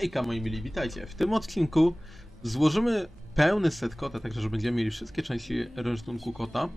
Hejka moi mili, witajcie. W tym odcinku złożymy pełny set kota, także że będziemy mieli wszystkie części rynsztunku kota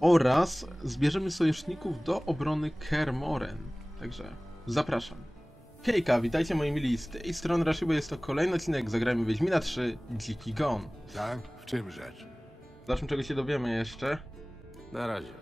oraz zbierzemy sojuszników do obrony Kermoren. Także zapraszam. Hejka, witajcie moi mili, z tej strony Rashibo jest to kolejny odcinek Zagrajmy Wiedźmina 3 Dziki Gon. Tak? W czym rzecz? Zobaczmy czego się dowiemy jeszcze. Na razie.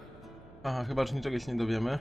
Aha, chyba że niczego się nie dowiemy.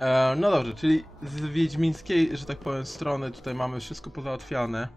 E, no dobrze, czyli z wiedźmińskiej, że tak powiem, strony tutaj mamy wszystko pozałatwiane.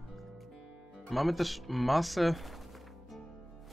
Mamy też masę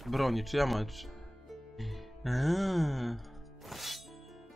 broni, czy ja mam?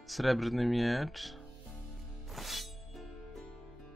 Srebrny miecz.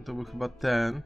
To był chyba ten.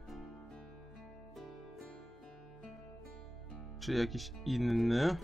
Czy jakiś inny?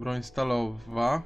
Broń stalowa.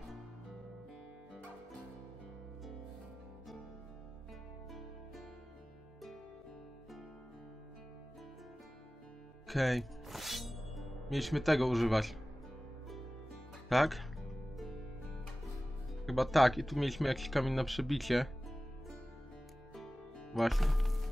Okej. Mieliśmy tego używać. Tak? Chyba tak. I tu mieliśmy jakiś kamień na przebicie. Właśnie.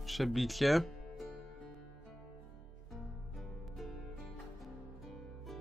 Przebicie.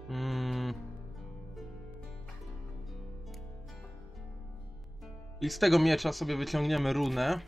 Mm. I z tego miecza sobie wyciągniemy runę.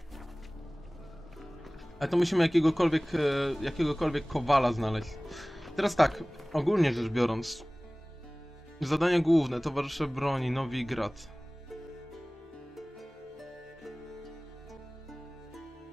Ale to musimy jakiegokolwiek, e, jakiegokolwiek kowala znaleźć. Teraz tak, ogólnie rzecz biorąc. Zadania główne, towarzysze broni, Nowigrad.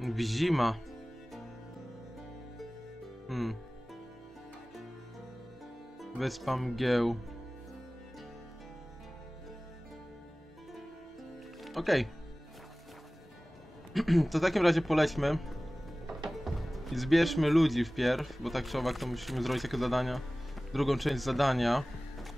Wzima. Hmm. Wyspa Mgieł. Okej. to w takim razie polećmy. I zbierzmy ludzi wpierw, bo tak czy owak to musimy zrobić takie zadania. Drugą część zadania.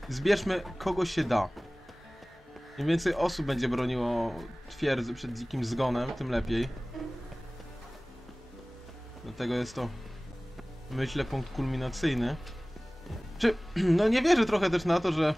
Zbierzmy kogo się da. Im więcej osób będzie broniło twierdzy przed dzikim zgonem, tym lepiej. Dlatego jest to, myślę, punkt kulminacyjny. Czy, no nie wierzę trochę też na to, że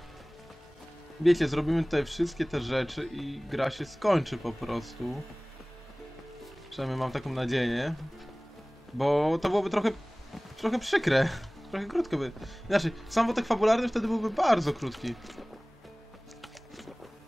Wiecie, zrobimy tutaj wszystkie te rzeczy i gra się skończy po prostu. Przynajmniej mam taką nadzieję. Bo to byłoby trochę, trochę przykre. Trochę krótko by. Inaczej, sam wątek fabularny wtedy byłby bardzo krótki.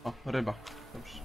O, ryba. Dobrze.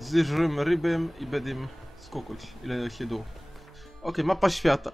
Zżrym rybem i będę skukuć, ile się dół. Ok, mapa świata.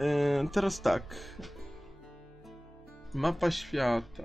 Yy, teraz tak. Mapa świata.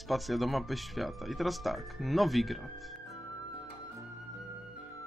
Spacja do mapy świata. I teraz tak, Nowigrad.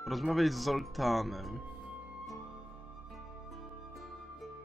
Rozmawiaj z Zoltanem.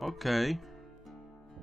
Okej.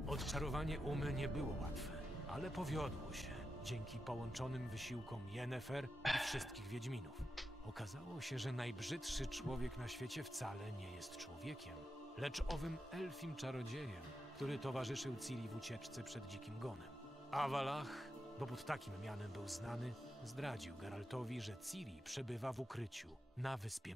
Odczarowanie Umy nie było łatwe, ale powiodło się dzięki połączonym wysiłkom Yennefer i wszystkich Wiedźminów. Okazało się, że najbrzydszy człowiek na świecie wcale nie jest człowiekiem, lecz owym elfim czarodziejem, który towarzyszył Ciri w ucieczce przed dzikim gonem. Awalach, bo pod takim mianem był znany, zdradził Geraltowi, że Ciri przebywa w ukryciu na wyspie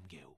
Mgieł.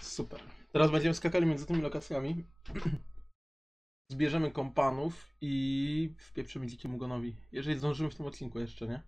Super. Teraz będziemy skakali między tymi lokacjami. Zbierzemy kompanów i wpieprzymy dzikiemu gonowi. Jeżeli zdążymy w tym odcinku jeszcze, nie?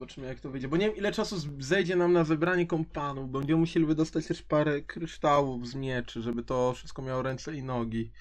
Zobaczymy jak to wyjdzie. Bo nie wiem ile czasu zejdzie nam na zebranie kompanów. Będziemy musieli wydostać też parę kryształów z mieczy, żeby to wszystko miało ręce i nogi.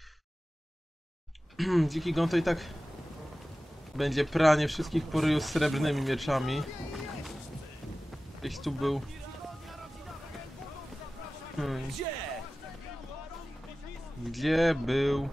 Dziki gon to i tak będzie pranie wszystkich poryjów srebrnymi mieczami. Gdzieś tu był. Hmm. Gdzie był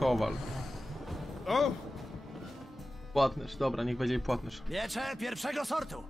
Kowal? O! Płatnerz, dobra, niech będzie płatnerz. Miecze pierwszego sortu!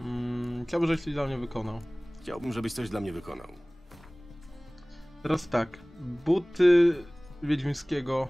Mm, chciałbym, żebyś coś dla mnie wykonał. Chciałbym, żebyś coś dla mnie wykonał. Teraz tak, buty wiedźmińskiego,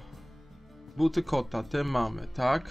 buty kota, te mamy, tak?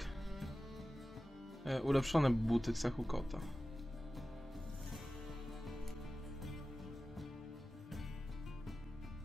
E, ulepszone buty cechu kota.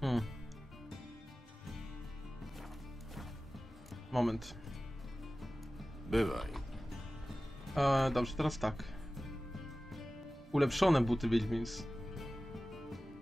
Hmm. Moment. Bywaj. E, dobrze, teraz tak. Ulepszone buty wiedźmińskie.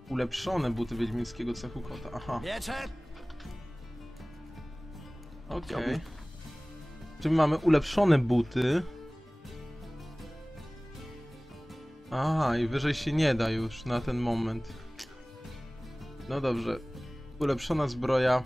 Ulepszone buty wiedźmińskiego cechu kota. Aha, okej. Chciałbym- Czyli mamy ulepszone buty. A, i wyżej się nie da już na ten moment. No dobrze. Ulepszona zbroja.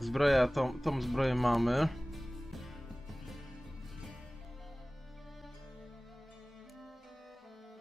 Zbroja, tą, tą zbroję mamy.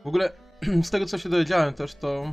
W ogóle, z tego co się dowiedziałem też, to...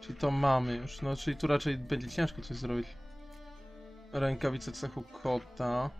Czyli to mamy już, no czyli tu raczej będzie ciężko coś zrobić. Rękawice cechu kota.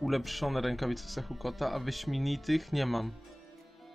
Ulepszone rękawice cechu kota, a wyśmienitych nie mam.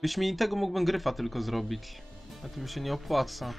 Wyśmienitego mógłbym gryfa tylko zrobić. A to mi się nie opłaca.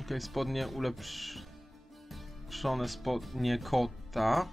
Okej, spodnie ulepszone spodnie kota.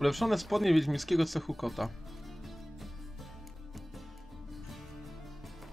Ulepszone spodnie wiedźmińskiego cechu kota.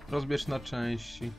Rozbierz na części.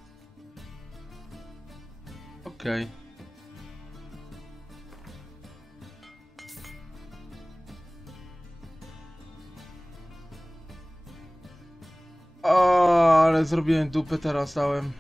Okej. O, zrobiłem dupę teraz, dałem.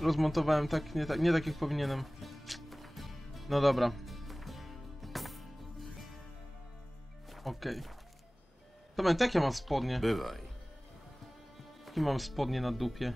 Rozmontowałem tak, nie tak, nie tak jak powinienem. No dobra. Okej. To moment, jak ja mam spodnie? Bywaj. Jakie mam spodnie na dupie?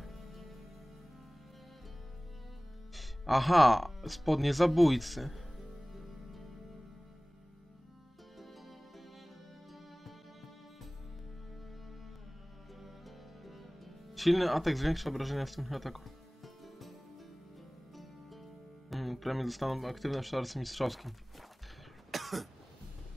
Aha, spodnie zabójcy. Silny atak zwiększa obrażenia w tym ataku. Mm, premie zostaną aktywne w szarce mistrzowskim.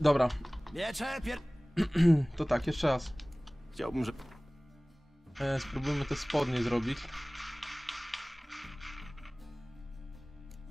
Dobra, Miecze pier... to tak, jeszcze raz. Chciałbym, że... E, spróbujmy te spodnie zrobić.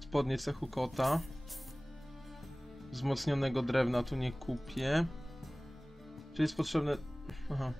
Spodnie cechu kota. Wzmocnionego drewna tu nie kupię. Czyli jest potrzebne... Aha.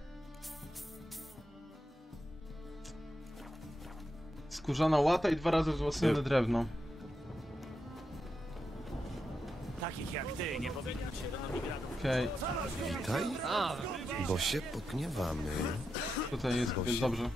Skórzana łata i dwa razy wzmocnione Y- drewno. Takich jak ty nie powinno się do nomigranów. Okej, Witaj, bo się pogniewamy. tutaj jest, jest dobrze.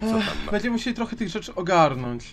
Co tam Ech? Będziemy musieli trochę tych rzeczy ogarnąć.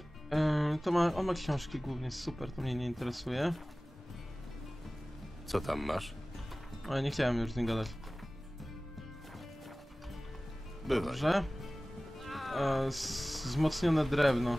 Yy, to ma, on ma książki głównie, super, to mnie nie interesuje. Co tam masz? Ale nie chciałem już z nim gadać. Bywaj. Dobrze. E, wzmocnione drewno.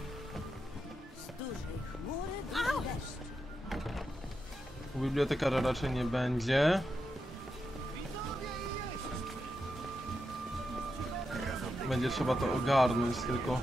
Z dużej chmury do deszcz. U bibliotekarza raczej nie będzie. Będzie trzeba to ogarnąć tylko.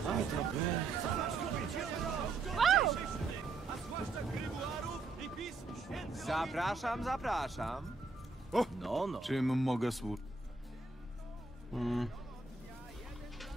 Zapraszam, zapraszam. No, no. Czym mogę służyć? Mm,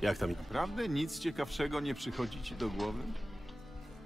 Jak tam? Naprawdę nic ciekawszego nie przychodzi ci do głowy?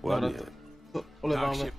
Ładnie. to, to olewamy. Tak się-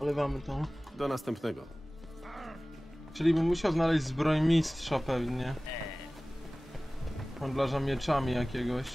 Olewamy to. Do następnego. Czyli bym musiał znaleźć zbrojmistrza pewnie. Handlarza mieczami jakiegoś.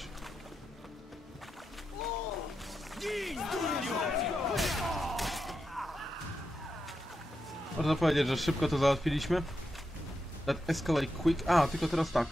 Można powiedzieć, że szybko to załatwiliśmy. That escalate quick. A, tylko teraz tak.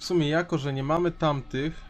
W sumie jako, że nie mamy tamtych...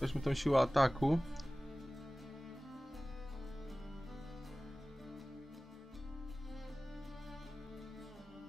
Weźmy tą siłę ataku.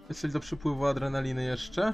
Jest coś do przypływu adrenaliny jeszcze?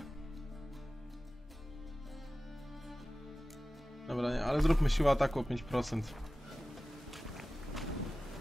Dobra, nie, ale zróbmy siłę ataku o 5%.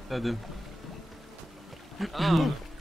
Wtedy. I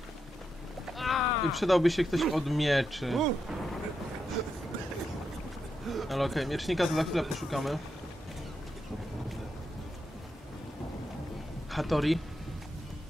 przydałby się ktoś od mieczy. Ale okej, miecznika to za chwilę poszukamy. Hatori.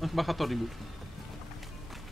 No chyba Hatori był.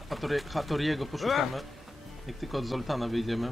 Hatori, Hatoriego poszukamy. Jak tylko od Zoltana wyjdziemy.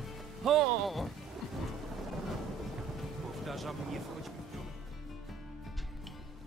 Powtarzam, nie wchodź.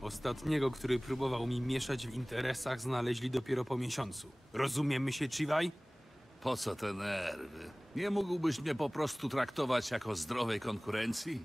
Ostatniego, który próbował mi mieszać w interesach, znaleźli dopiero po miesiącu. Rozumiemy się, Chivaj? Po co te nerwy? Nie mógłbyś mnie po prostu traktować jako zdrowej konkurencji?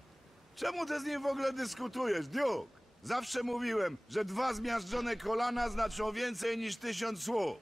Czemu ty z nim w ogóle dyskutujesz, Duke? Zawsze mówiłem, że dwa zmiażdżone kolana znaczą więcej niż tysiąc słów.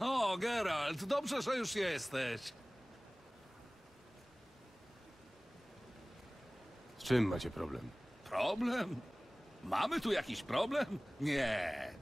O, Geralt, dobrze, że już jesteś. Z czym macie problem? Problem? Mamy tu jakiś problem? Nie.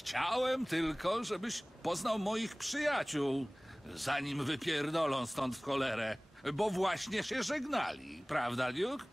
Chciałem tylko, żebyś poznał moich przyjaciół, zanim wypierdolą stąd w cholerę, bo właśnie się żegnali, prawda, Duke?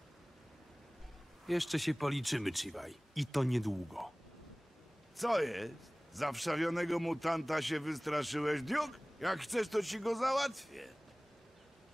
Jeszcze się policzymy, Chivaj. I to niedługo. Co jest? Zawszawionego mutanta się wystraszyłeś, Duke? Jak chcesz, to ci go załatwię.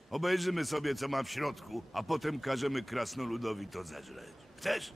Obejrzymy sobie, co ma w środku, a potem każemy krasnoludowi to zeżreć. Chcesz?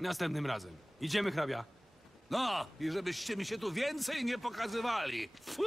Następnym razem. Idziemy, hrabia. No, i żebyście mi się tu więcej nie pokazywali. Fu!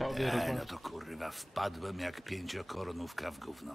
Rozmawiać. no to kurwa, wpadłem jak pięciokoronówka w gówno.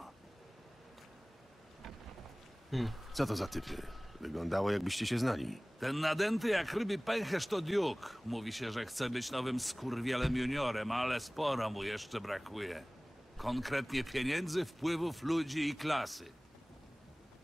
Co to za typy? Wyglądało jakbyście się znali. Ten nadęty jak ryby pęcherz to Duke. Mówi się, że chce być nowym skurwielem juniorem, ale sporo mu jeszcze brakuje. Konkretnie pieniędzy, wpływów ludzi i klasy.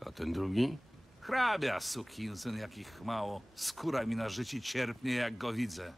A ten drugi? Hrabia, sukinsyn, jakich mało. Skóra mi na życie cierpnie, jak go widzę.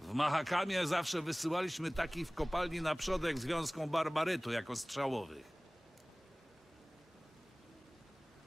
W Mahakamie zawsze wysyłaliśmy takich w kopalni na przodek z wiązką barbarytu jako strzałowych.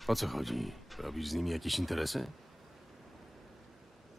O co chodzi? Robisz z nimi jakieś interesy?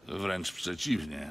Wręcz przeciwnie.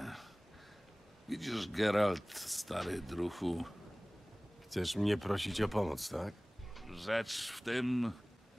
Widzisz, Geralt, stary druhu, Chcesz mnie prosić o pomoc, tak? rzecz w tym,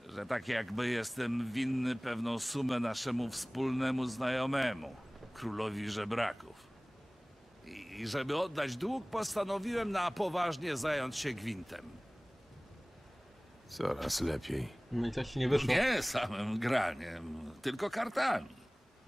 że tak jakby jestem winny pewną sumę naszemu wspólnemu znajomemu, królowi żebraków. I żeby oddać dług, postanowiłem na poważnie zająć się gwintem. Coraz lepiej. No i coś ci nie wyszło. Nie samym graniem, tylko kartami.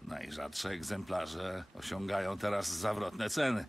Najrzadsze egzemplarze osiągają teraz zawrotne ceny.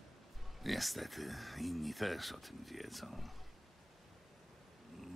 Niestety, inni też o tym wiedzą.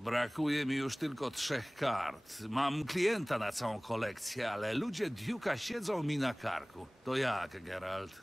Brakuje mi już tylko trzech kart. Mam klienta na całą kolekcję, ale ludzie Duke'a siedzą mi na karku. To jak, Geralt?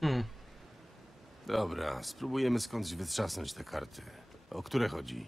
Hmm. Dobra, spróbujemy skądś wytrzasnąć te karty. O które chodzi?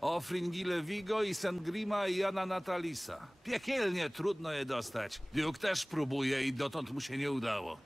O Fringile Vigo i Sengrima i Jana Natalisa. Piekielnie trudno je dostać. Duke też próbuje i dotąd mu się nie udało.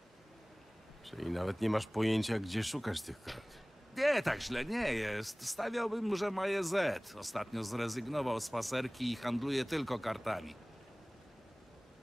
Czyli nawet nie masz pojęcia, gdzie szukasz tych kart. Nie, tak źle nie jest. Stawiałbym, że ma je Z. Ostatnio zrezygnował z paserki i handluje tylko kartami.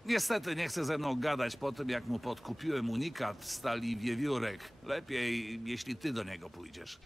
Niestety nie chce ze mną gadać po tym, jak mu podkupiłem unikat stali wiewiórek. Lepiej, jeśli ty do niego pójdziesz.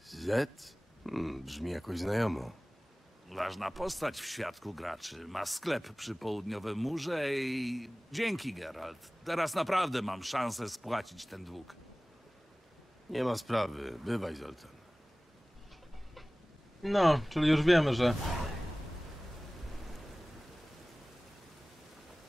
Z? Hmm, brzmi jakoś znajomo. Ważna postać w świadku graczy. Ma sklep przy południowym murze i... Dzięki, Geralt. Teraz naprawdę mam szansę spłacić ten dług. Nie ma sprawy. Bywaj, Zoltan. No, czyli już wiemy, że...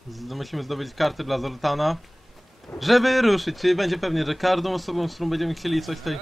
Z- Musimy zdobyć karty dla Zoltana. Żeby ruszyć, czyli będzie pewnie, że każdą osobą, z którą będziemy chcieli coś tutaj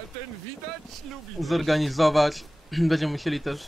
zorganizować, będziemy musieli też...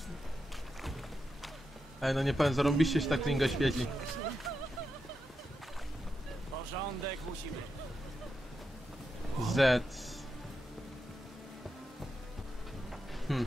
Ej, no nie powiem, zarąbiście się ta klinga świeci. Z... Czuję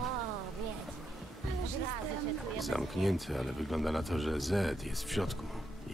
Zamknięty, ale wygląda na to, że Z jest w środku.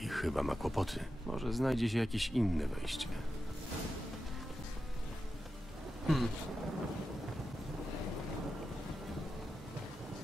I chyba ma kłopoty. Może znajdzie się jakieś inne wejście.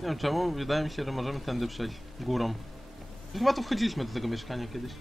Nie wiem czemu, wydaje mi się, że możemy tędy przejść górą. Chyba tu wchodziliśmy do tego mieszkania kiedyś.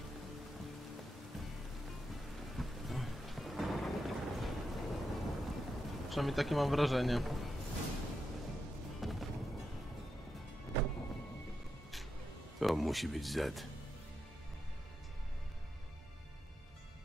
Przynajmniej takie mam wrażenie. To musi być Z.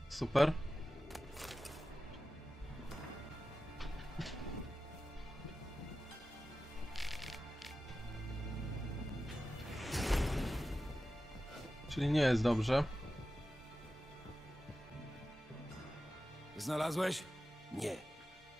Super. Czyli nie jest dobrze. Znalazłeś? Nie.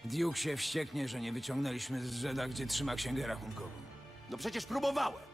Duke się wścieknie, że nie wyciągnęliśmy z Żeda, gdzie trzyma księgę rachunkową. No przecież próbowałem.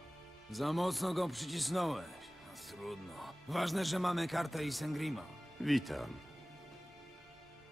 Za mocno go przycisnąłeś. No, trudno. Ważne, że mamy kartę i Sengrima. Witam.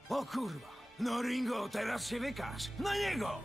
O kurwa! No Ringo, teraz się wykaż! Na niego!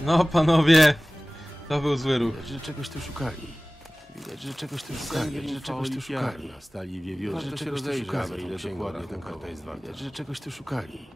No panowie, to był zły ruch. Widać, że czegoś tu szukali. Widać, że czegoś tu szukali. Widać, że czegoś tu szukali. Na stali wiewiórze. Że czegoś tu szukali. Ile dokładnie ta karta jest warta. Widać, że czegoś tu szukali.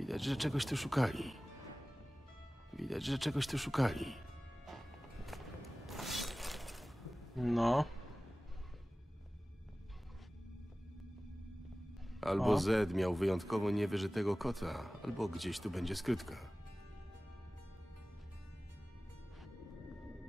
Widać, że czegoś tu szukali. Widać, że czegoś tu szukali. No. Albo O. Zed miał wyjątkowo niewyżytego kota, albo gdzieś tu będzie skrytka.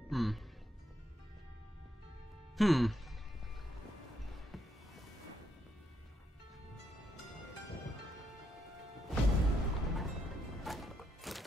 Hmm. Hmm.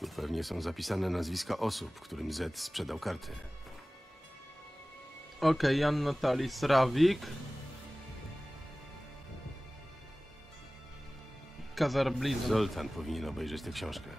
Tu pewnie są zapisane nazwiska osób, którym Zed sprzedał karty. Okej, Jan Natalis Rawik. Kazar Blizn. Zoltan powinien obejrzeć tę książkę.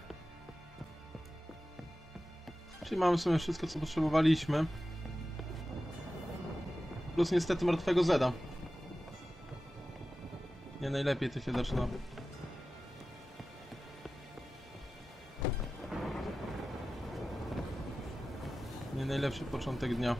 Czyli mamy w sumie wszystko, co potrzebowaliśmy. Plus niestety martwego Zeda. Nie najlepiej to się zaczyna. Nie najlepszy początek dnia.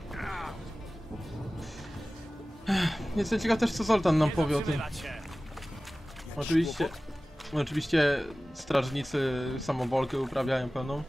Jestem ciekaw też, co Zoltan nam powie o tym. Oczywiście, oczywiście strażnicy samowolkę uprawiają pełną.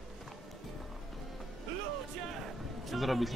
Co zrobić?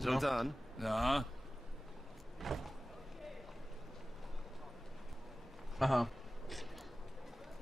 Zoltan? No, Aha.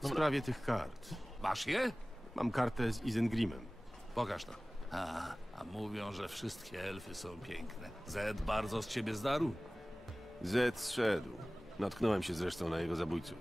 W sprawie tych kart. masz je? Mam kartę z Isengrimem. Pokaż to. A, a mówią, że wszystkie elfy są piękne. Zed bardzo z ciebie zdarł. Zed zszedł. Natknąłem się zresztą na jego zabójców.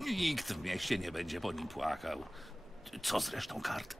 Nikt w mieście nie będzie po nim płakał. Co z resztą kart?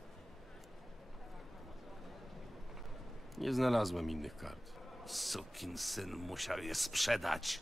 Nie znalazłem innych kart. Sukin syn musiał je sprzedać.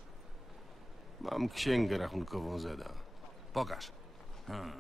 Mam księgę rachunkową Zeda. Pokaż. Hmm.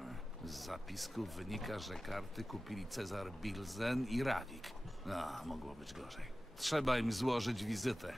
Z zapisków wynika, że karty kupili Cezar Bilzen i Rawik. No, mogło być gorzej. Trzeba im złożyć wizytę.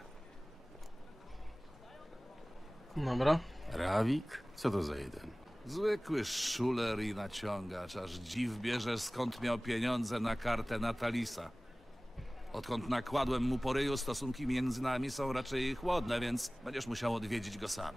Dobra. Rawik? Co to za jeden? Zwykły szuler i naciągacz, aż dziw bierze skąd miał pieniądze na kartę Natalisa. Odkąd nakładłem mu po ryju, stosunki między nami są raczej chłodne, więc będziesz musiał odwiedzić go sam.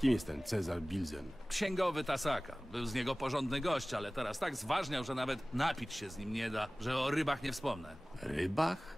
Kim jest ten Cezar Bilzen? Księgowy Tasaka. Był z niego porządny gość, ale teraz tak zważniał, że nawet napić się z nim nie da, że o rybach nie wspomnę. Rybach?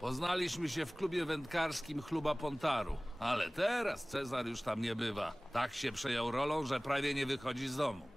Poznaliśmy się w klubie wędkarskim Chluba Pontaru, ale teraz Cezar już tam nie bywa. Tak się przejął rolą, że prawie nie wychodzi z domu.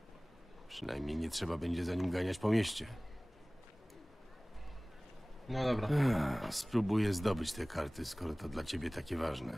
Przynajmniej nie trzeba będzie za nim ganiać po mieście. No dobra. A, spróbuję zdobyć te karty, skoro to dla ciebie takie ważne.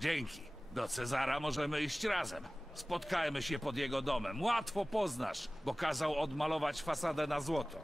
Dzięki. Do Cezara możemy iść razem. Spotkajmy się pod jego domem. Łatwo poznasz, bo kazał odmalować fasadę na złoto.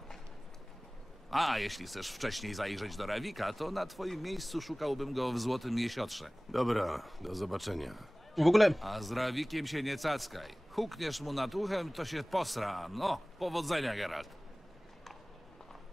A jeśli chcesz wcześniej zajrzeć do Rawika, to na twoim miejscu szukałbym go w Złotym Jesiotrze. Dobra, do zobaczenia. W ogóle A z Rawikiem się nie cackaj. Hukniesz mu nad uchem, to się posra. No, powodzenia, Geralt.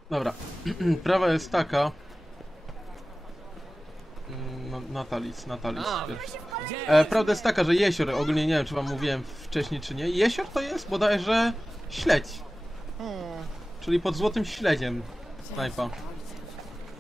Dobra. Prawa jest taka. No, Natalis, Natalis. E, prawda jest taka, że jesior, ogólnie nie wiem czy wam mówiłem wcześniej czy nie. Jesior to jest bodajże śledź. Czyli pod złotym śledziem snajpa.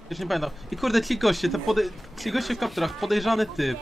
Już nie pamiętam. I kurde ci goście, te pode... ci goście w kapturach, podejrzany typ.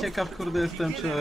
Ciekaw kurde jestem czy...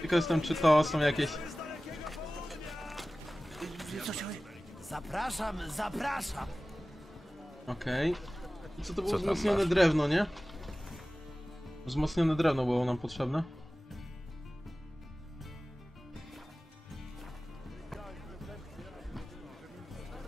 Tylko jestem czy to są jakieś... Zapraszam, zapraszam! Okej. I Co to było Co tam wzmocnione masz? drewno, nie? Wzmocnione drewno było nam potrzebne.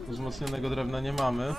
Wzmocnionego drewna nie mamy.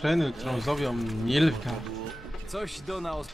Trenuj, którą zowią Nilfgaard. Coś do naos...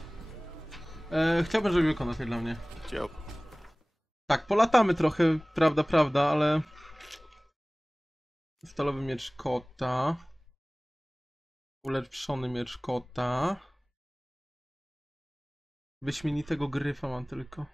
E, chciałbym, żeby wykonać je dla mnie. Chciał. Tak, polatamy trochę, prawda, prawda, ale... Stalowy miecz kota. Ulepszony miecz kota. Wyśmienitego gryfa mam tylko.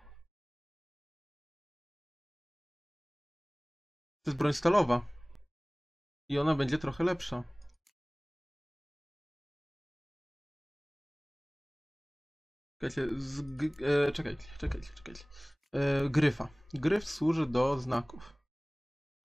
To jest broń stalowa. I ona będzie trochę lepsza. Czekajcie, z, e, czekajcie, czekajcie, czekajcie. E, gryfa. Gryf służy do znaków.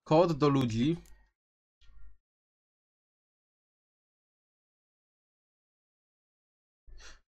Kod do ludzi.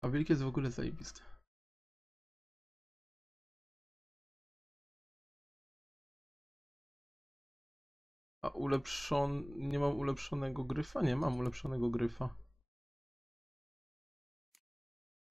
A wilk jest w ogóle zajebisty. A ulepszon... Nie mam ulepszonego gryfa? Nie, mam ulepszonego gryfa.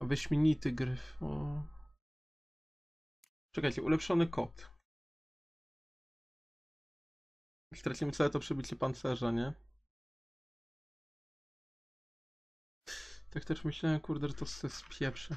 Wyśmienity gryf. O. Czekajcie, ulepszony kot. Stracimy całe to przebicie pancerza, nie? Tak też myślałem, kurde, to se spieprzę.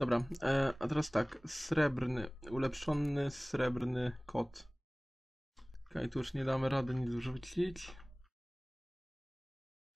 Dobra, e, a teraz tak. Srebrny, ulepszony srebrny kot. Okej, tu już nie damy rady nic wrzucić.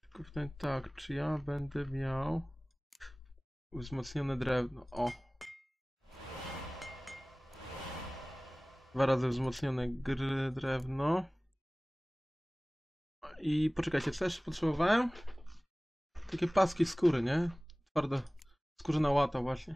Tylko pytanie tak, czy ja będę miał wzmocnione drewno? O! Dwa razy wzmocnione gry drewno. I poczekajcie, co jeszcze potrzebowałem? Takie paski skóry, nie? Twarda skórzana łata właśnie.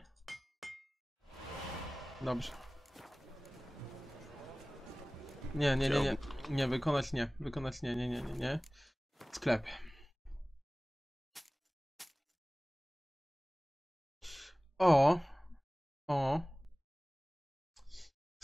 Dobrze. Nie, nie, nie, nie. Nie, wykonać nie. Wykonać nie, nie, nie, nie, nie. Sklep. O! O!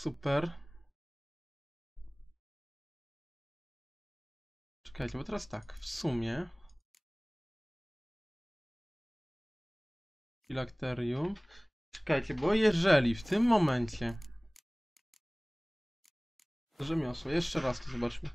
Super. Czekajcie, bo teraz tak, w sumie... Filakterium. Czekajcie, bo jeżeli w tym momencie... Rzemiosło, jeszcze raz to zobaczmy.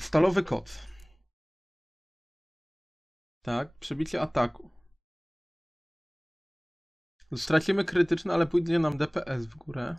Stalowy kot. Tak, przebicie ataku. Stracimy krytyczne, ale pójdzie nam DPS w górę.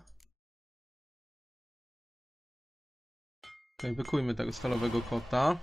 Okej, wykujmy tego stalowego kota.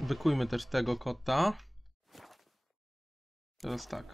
Wykujmy też tego kota. Teraz tak.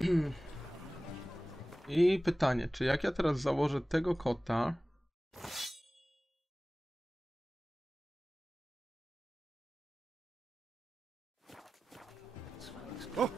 I pytanie, czy jak ja teraz założę tego kota...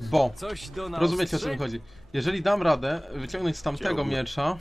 Bo, Coś do nas rozumiecie o co mi chodzi. Jeżeli dam radę wyciągnąć z tamtego Chciałbym. miecza...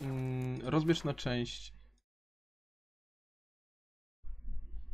Mm, rozbierz na część.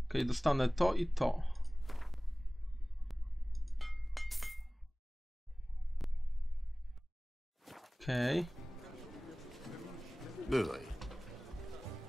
Okej, dostanę to i to. Okej. Bywaj.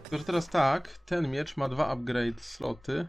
Tylko, że teraz tak, ten miecz ma dwa upgrade sloty.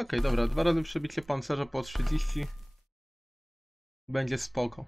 Okej, dobra, dwa razy przebicie pancerza po 30. Będzie spoko.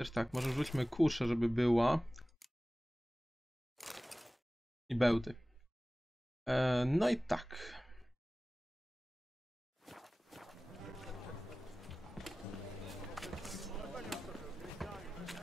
Też tak, może rzućmy kuszę, żeby była. I bełty. E, no i tak.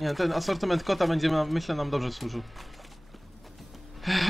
Nie, ten asortyment kota będzie, myślę, nam dobrze służył.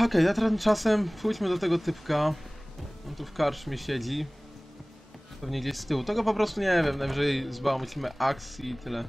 Okej, ja tymczasem pójdźmy do tego typka. On tu w karczmie siedzi. Pewnie gdzieś z tyłu. Tego po prostu nie wiem, najwyżej zbałamycimy akcji i tyle.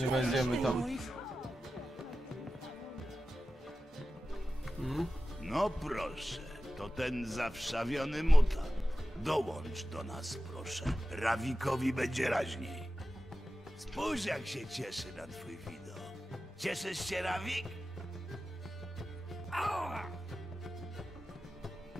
Nie będziemy tam. mój. Mm? No proszę, to ten zawszawiony mutant. Dołącz do nas, proszę. Rawikowi będzie raźniej. Spójrz, jak się cieszy na twój widok. Cieszysz się, Rawik?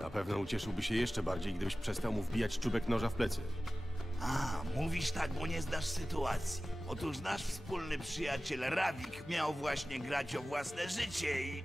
Na pewno ucieszyłby się jeszcze bardziej, gdybyś przestał mu wbijać czubek noża w plecy. A, mówisz tak, bo nie znasz sytuacji. Otóż nasz wspólny przyjaciel Rawik miał właśnie grać o własne życie i...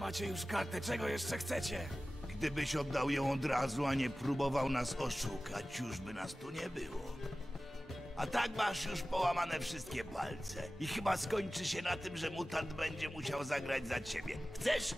Macie już kartę, czego jeszcze chcecie? Gdybyś oddał ją od razu, a nie próbował nas oszukać, już by nas tu nie było. A tak masz już połamane wszystkie palce. I chyba skończy się na tym, że mutant będzie musiał zagrać za ciebie. Chcesz?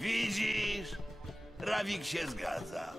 Widzisz? Rawik się zgadza.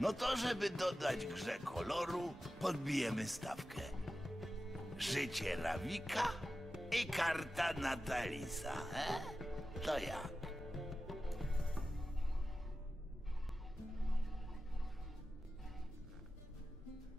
No to, żeby dodać grze koloru, podbijemy stawkę. Życie Rawika i karta Natalisa. He? To ja.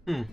Hmm.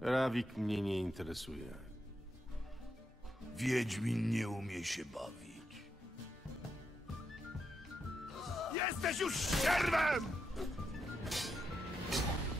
Rawik mnie nie interesuje. Wiedźmin nie umie się bawić. Jesteś już ścierwem!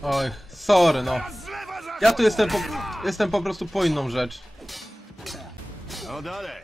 Oj, sorry no. Ja tu jestem po, jestem po prostu po inną rzecz. No dalej.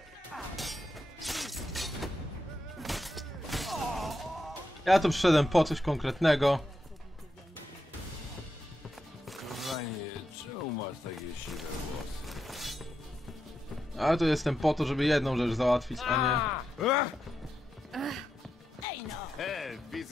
Ja tu przyszedłem po coś konkretnego. A tu jestem po to, żeby jedną rzecz załatwić, a nie...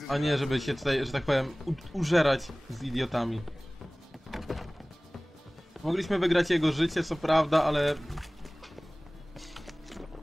A nie, żeby się tutaj, że tak powiem, użerać z idiotami. Mogliśmy wygrać jego życie, co prawda, ale...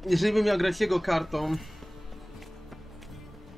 Jeżeli bym miał grać jego kartą...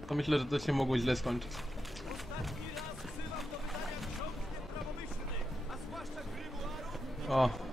To myślę, że to się mogło źle skończyć. O.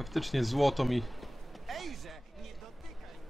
Faktycznie złoto mi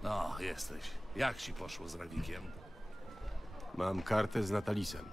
No, jesteś. Jak ci poszło z Rawikiem? Mam kartę z Natalisem.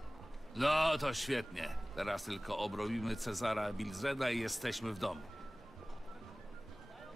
No, to świetnie. Teraz tylko obrobimy Cezara Bilzeda i jesteśmy w domu.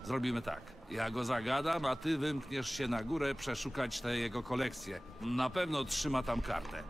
Zrobimy tak. Ja go zagadam, a ty wymkniesz się na górę przeszukać tę jego kolekcję. Na pewno trzyma tam kartę.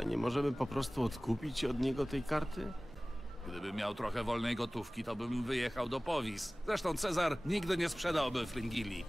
A nie możemy po prostu odkupić od niego tej karty? Gdybym miał trochę wolnej gotówki, to bym wyjechał do Powis. Zresztą Cezar nigdy nie sprzedałby Fringilli.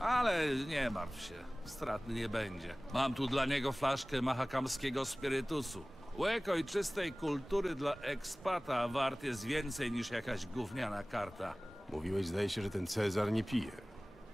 Ale nie martw się, stratny nie będzie. Mam tu dla niego flaszkę mahakamskiego spirytusu. Łyk ojczystej kultury dla ekspata wart jest więcej niż jakaś gówniana karta. Mówiłeś, zdaje się, że ten Cezar nie pije.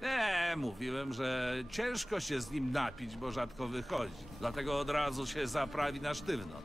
Nie, mówiłem, że ciężko się z nim napić, bo rzadko wychodzi. Dlatego od razu się zaprawi na sztywno.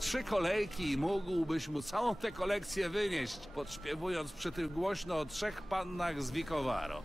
Trzy kolejki i mógłbyś mu całą tę kolekcję wynieść, podśpiewując przy tym głośno o trzech pannach z Vicovaro.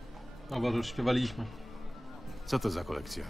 No bo już śpiewaliśmy. Co to za kolekcja?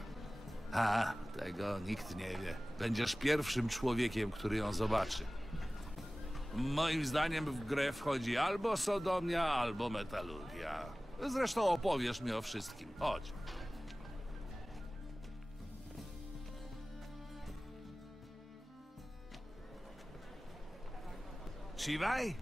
A, tego nikt nie wie. Będziesz pierwszym człowiekiem, który ją zobaczy. Moim zdaniem w grę wchodzi albo sodomia, albo metalurgia. Zresztą opowiesz mi o wszystkim. Chodź. Siwaj?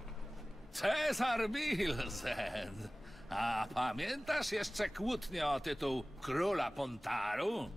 Cezar Bilzen. A pamiętasz jeszcze kłótnię o tytuł króla Pontaru?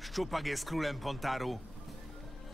Szczupak jest królem Pontaru.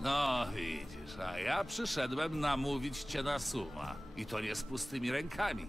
No widzisz, a ja przyszedłem namówić cię na suma. I to nie z pustymi rękami.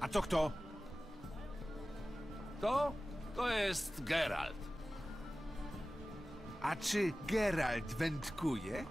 A to kto? To? To jest Geralt. A czy Geralt wędkuje?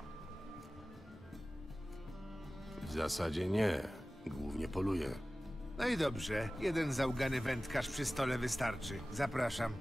W zasadzie nie. Głównie poluje. No i dobrze, jeden załgany wędkarz przy stole wystarczy. Zapraszam.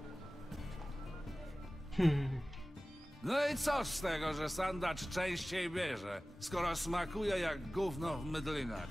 No i co z tego, że sandacz częściej bierze, skoro smakuje jak gówno w mydlinach?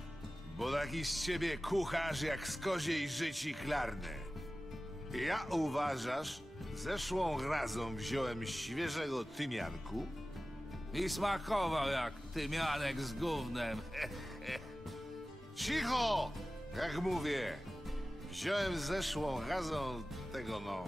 Bo taki z ciebie kucharz jak z koziej życi klarny. Ja uważasz, zeszłą razą wziąłem świeżego tymianku, I smakował jak tymianek z gównem. Cicho! Jak mówię, wziąłem zeszłą razą tego no.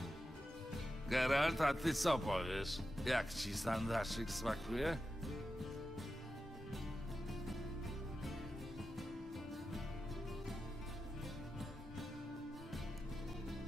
Geralt, a ty co powiesz? Jak ci sandaczyk smakuje?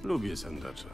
Lubię sandacza.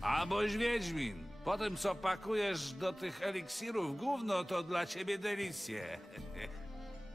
A boś Wiedźmin. Po tym, co pakujesz do tych eliksirów gówno, to dla ciebie delicje.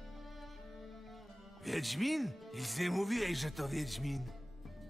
Wiedźmin? Nic nie mówiłeś, że to Wiedźmin.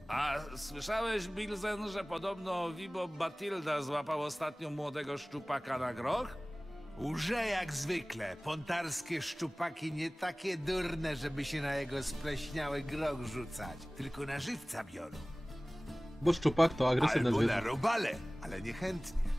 A słyszałeś, Bilzen, że podobno Vibo Batilda złapał ostatnio młodego szczupaka na groch? Urze jak zwykle. Pontarskie szczupaki nie takie durne, żeby się na jego spleśniały grog rzucać. Tylko na żywca biorą. Bo szczupak to agresywne Albo na zwierzę. robale, ale niechętnie.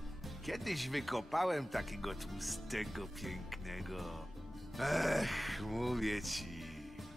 Kiedyś wykopałem takiego tłustego, pięknego. Ech, mówię ci,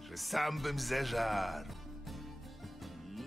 że sam bym zeżarł.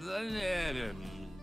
No nie wiem,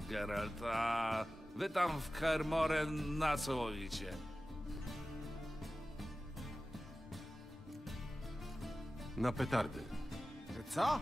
Geralt, a Wy tam w Kermoren na co łowicie? Na petardy. Że co?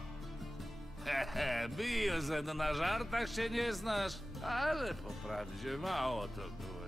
Hehe, Bilzen, na żartach się nie znasz, ale po prawdzie mało to było.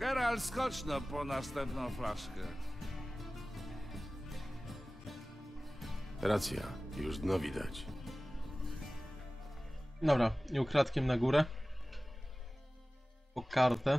Geralt, skocz no po następną flaszkę. Racja, już dno widać. Dobra, i ukradkiem na górę. Po kartę.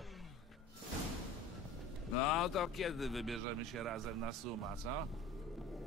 No to kiedy wybierzemy się razem na suma, co?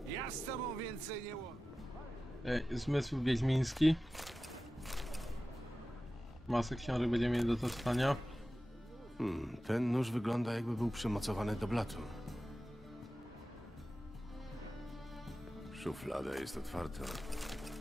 Ja z tobą więcej nie. E, Zmysł wiedźmiński. Masę książek będziemy mieli do testowania. Hmm, ten nóż wygląda jakby był przymocowany do blatu. Szuflada jest otwarta.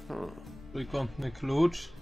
Hmm. Trójkątny klucz.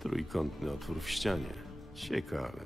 Trójkątny otwór w ścianie. Ciekawe.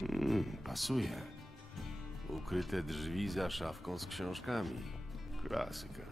Hmm, pasuje. Ukryte drzwi za szafką z książkami. Klasyka.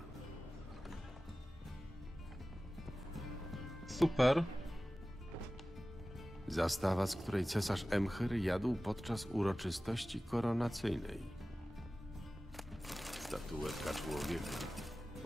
Super. Zastawa, z której cesarz Emchyr jadł podczas uroczystości koronacyjnej. Statuetka człowieka.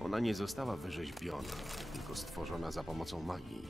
Ona nie została wyrzeźbiona, tylko stworzona za pomocą magii.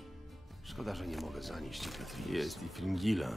Szkoda, że nie mogę zanieść ciekatricy. Jest i Fringilla.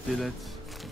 Sztylet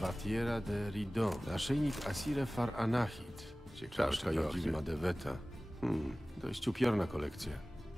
Batiera de Ridon. Naszyjnik Asire Far Anahit. Czaszka Joachima de Weta. Hmm, dość upiorna kolekcja.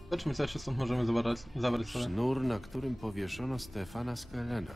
Zobaczmy co jeszcze stąd możemy zabrać, zabrać sobie. Sznur, na którym powieszono Stefana Skelena.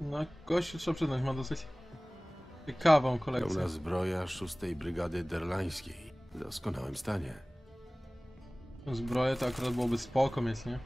No, gość trzeba przyznać, ma dosyć ciekawą kolekcję. Pełna zbroja szóstej Brygady Derlańskiej. W doskonałym stanie. Zbroję to akurat byłoby spoko mieć, nie?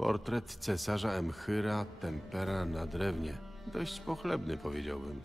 Portret cesarza Emchyra Tempera na drewnie. Dość pochlebny, powiedziałbym.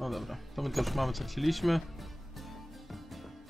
No dobra, to my to już mamy co chcieliśmy.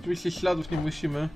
Oczywiście śladów nie musimy.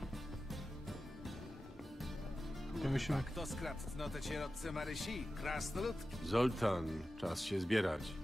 Nie musimy. Kto skradł cnotę cierotce Marysi? Krasnoludki. Zoltan, czas się zbierać.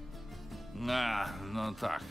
A, no tak.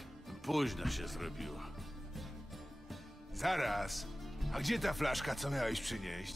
Późno się zrobiło. Zaraz. A gdzie ta flaszka, co miałeś przynieść?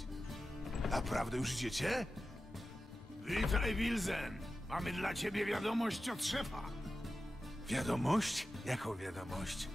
Naprawdę już idziecie? Witaj, Wilzen. Mamy dla ciebie wiadomość od szefa. Wiadomość? Jaką wiadomość?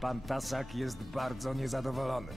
Pan Tasak jest bardzo niezadowolony.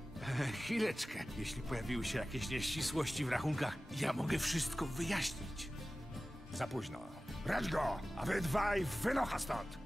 Chwileczkę. Jeśli pojawiły się jakieś nieścisłości w rachunkach, ja mogę wszystko wyjaśnić. Za późno. Brać go, a wy dwaj wynocha stąd.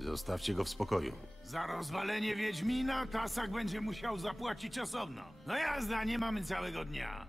Zostawcie go w spokoju. Za rozwalenie Wiedźmina Tasak będzie musiał zapłacić osobno. No jazda, nie mamy całego dnia.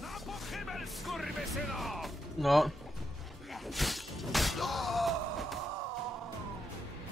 Na pochybel, skurwysyno! No.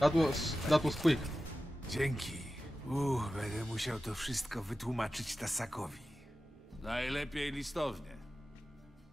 That was, that was quick. Dzięki. Uff, będę musiał to wszystko wytłumaczyć Tasakowi. Najlepiej listownie.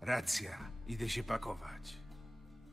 Racja. Idę się pakować.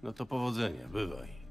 No to powodzenia, bywaj.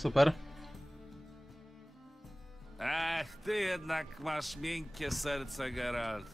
Super. Ech, ty jednak masz miękkie serce, Geralt.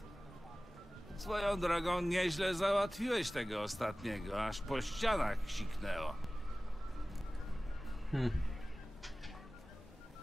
Swoją drogą nieźle załatwiłeś tego ostatniego, aż po ścianach siknęło.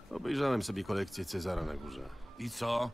Obejrzałem sobie kolekcję Cezara na górze. I co?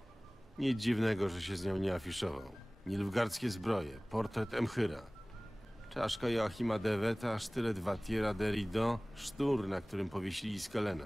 Nic dziwnego, że się z nią nie afiszował. Nilfgardzkie zbroje, portret Emchyra. Czaszka Joachima de Weta, sztylet Watiera de Ridon, sztur, na którym powiesili Skelena.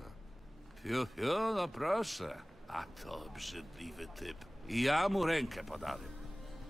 Fiu, fiu, no proszę. A to obrzydliwy typ. Ja mu rękę podałem.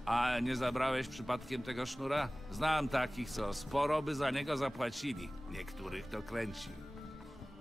A nie zabrałeś przypadkiem tego sznura? Znam takich, co sporo by za niego zapłacili. Niektórych to kręci.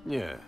Nie,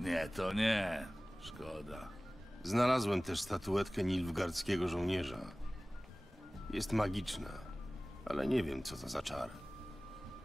Nie, to nie. Szkoda. znalazłem też statuetkę nilfgardzkiego żołnierza. Jest magiczna, ale nie wiem, co to za czar.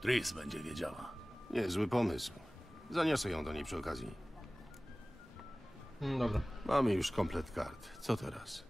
Tris będzie wiedziała. Niezły pomysł. Zaniosę ją do niej przy okazji. Mm, dobra. Mamy już komplet kart. Co teraz?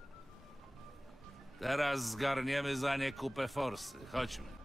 Teraz zgarniemy za nie kupę forsy. Chodźmy.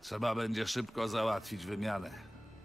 Trzeba będzie szybko załatwić wymianę.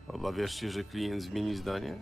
Obawiasz się, że klient zmieni zdanie?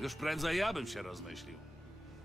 Już prędzej ja bym się rozmyślił.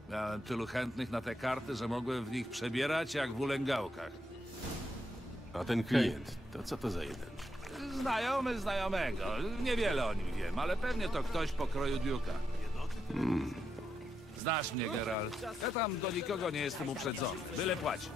Miałem tylu chętnych na te karty, że mogłem w nich przebierać jak w ulęgałkach. A ten klient, to co to za jeden? Znajomy znajomego. Niewiele o nim wiem, ale pewnie to ktoś pokroju Duke'a. Znasz mnie, Geralt. Ja tam do nikogo nie jestem uprzedzony. Byle płaci.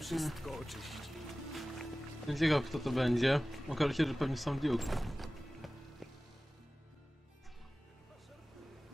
Wszystko oczyści. Nie ciekaw kto to będzie. Okaże się, że pewnie sam Duke.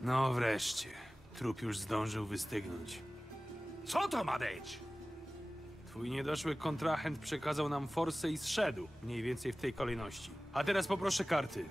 No wreszcie. Trup już zdążył wystygnąć. Co to ma być? Twój niedoszły kontrahent przekazał nam forsę i zszedł. Mniej więcej w tej kolejności. A teraz poproszę karty.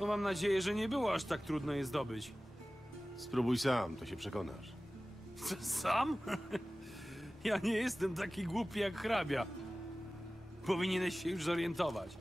No mam nadzieję, że nie było aż tak trudno je zdobyć. Spróbuj sam, to się przekonasz. Co, sam? ja nie jestem taki głupi jak hrabia. Powinieneś się już zorientować.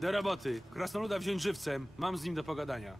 Do roboty. Krasnoluda wziąć żywcem. Mam z nim do pogadania.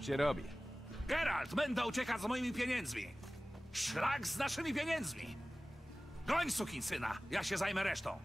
Się robi. Geralt, Menda ucieka z moimi pieniędzmi. Szlak z naszymi pieniędzmi. Goń, sukinsyna. Ja się zajmę resztą.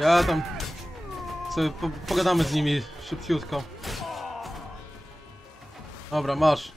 Ja tam sobie po, pogadamy z nimi szybciutko. Dobra, masz.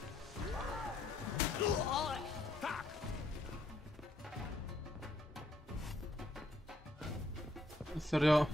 Serio?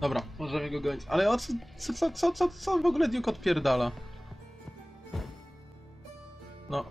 Dobra, możemy go gonić. Ale o co, co, co, co, co, w ogóle Duke odpierdala? No.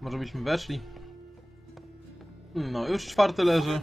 Może byśmy weszli? No, już czwarty leży.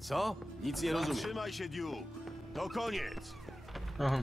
Co? Nic nie rozumiem. Trzymaj się, Duke. To koniec. Aha.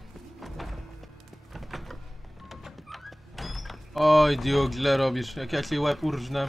Oj, Duke, źle robisz. Jak ja ci łeb urżnę.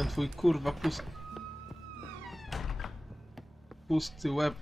Ten twój kurwa pust... Pusty łeb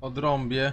odrąbię.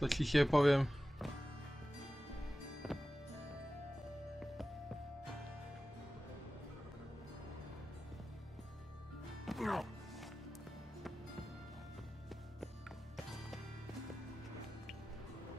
To ci się powiem.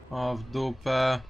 O, w dupę.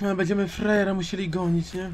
No, Będziemy frejera musieli gonić, nie?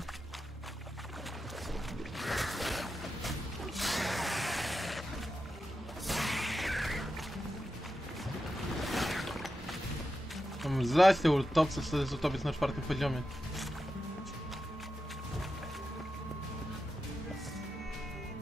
Mam Zlać te ultopce, co jest utopiec na czwartym poziomie.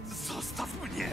Zostaw mnie!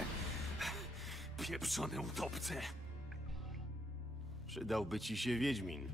Pieprzone utopce! Przydałby ci się Wiedźmin.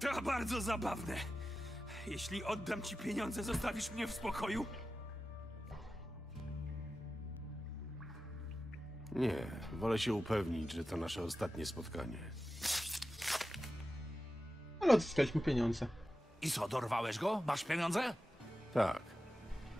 To bardzo zabawne. Jeśli oddam ci pieniądze, zostawisz mnie w spokoju? Nie, wolę się upewnić, że to nasze ostatnie spotkanie. Ale odzyskaliśmy pieniądze. I co, dorwałeś go? Masz pieniądze? Tak,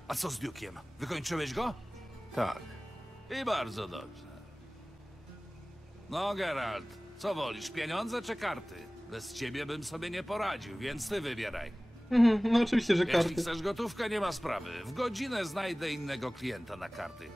A co z Duke'iem? Wykończyłeś go? tak. I bardzo dobrze. No, Geralt, co wolisz, pieniądze czy karty? Bez ciebie bym sobie nie poradził, więc ty wybieraj. Mhm, no oczywiście, że Jeśli karty. chcesz gotówkę, nie ma sprawy. W godzinę znajdę innego klienta na karty.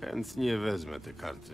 Chętnie wezmę te karty.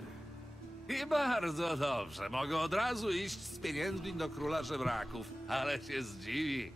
I bardzo dobrze. Mogę od razu iść z pieniędzmi do króla żebraków, ale się zdziwi.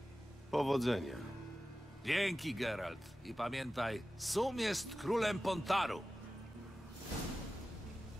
Powodzenia. Dzięki, Geralt. I pamiętaj, Sum jest królem Pontaru.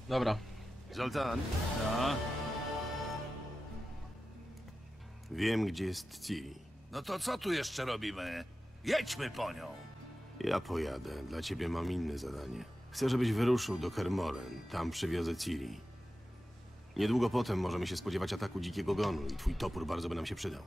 Dobra. Zoltan, No, wiem gdzie jest Ciri. no to co tu jeszcze robimy? Jedźmy po nią. Ja pojadę, dla ciebie mam inne zadanie. Chcę, żebyś wyruszył do Kermoren, tam przywiozę Ciri. Niedługo potem możemy się spodziewać ataku dzikiego gonu i twój topór bardzo by nam się przydał.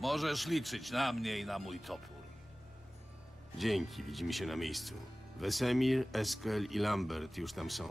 Możesz liczyć na mnie i na mój topór. Dzięki, widzimy się na miejscu. Wesemir, Eskel i Lambert już tam są.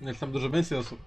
Jest tam dużo więcej osób.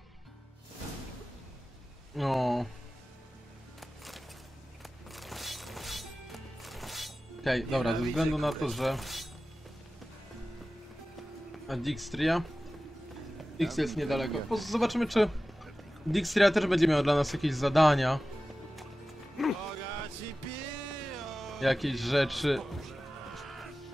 No. Okej, dobra, ze względu na to, że... Dijkstria? Dijkstria jest niedaleko. Zobaczymy, czy Dijkstria też będzie miał dla nas jakieś zadania. Jakieś rzeczy.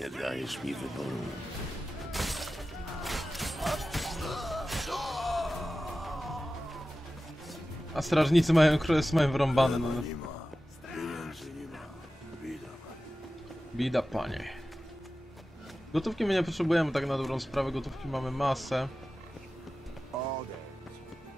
Nie dajesz mi wyboru. A strażnicy mają kres mają wrąbane, no. no. Bida, panie. Gotówki my nie potrzebujemy tak na dobrą sprawę, gotówki mamy masę.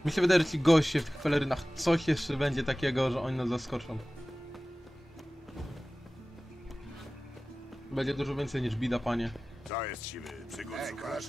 Mi się wydaje, że ci goście w tych pelerynach coś jeszcze będzie takiego, że oni nas zaskoczą. Będzie dużo więcej niż bida, panie. Co jest siwy? Przygód szukasz?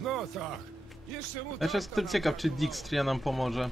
No tak. Jeszcze mu jestem ciekaw, czy Dijkstria nam pomoże.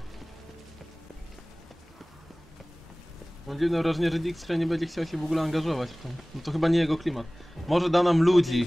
Mam dziwne wrażenie, że Dijkstria nie będzie chciał się w ogóle angażować w to. No to chyba nie jego klimat. Może da nam ludzi.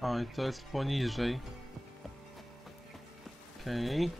A, i to jest poniżej. Okej.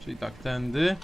Czyli tak, tędy.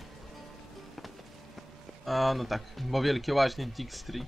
A, no tak, bo wielkie łaźnie Dijkstri.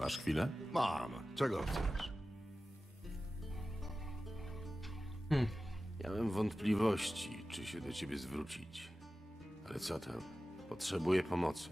Masz chwilę? Mam. Czego chcesz? Miałem wątpliwości, czy się do ciebie zwrócić. Ale co tam? Potrzebuję pomocy.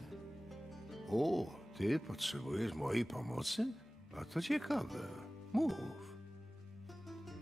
O, ty potrzebujesz mojej pomocy? A to ciekawe. Mów.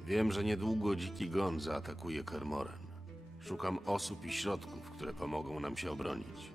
Wiem, że niedługo dziki gon zaatakuje Kermoren. Szukam osób i środków, które pomogą nam się obronić.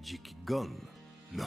Dziki gon. No,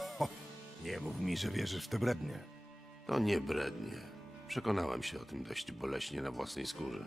nie mów mi, że wierzysz w te brednie. To nie brednie. Przekonałem się o tym dość boleśnie na własnej skórze.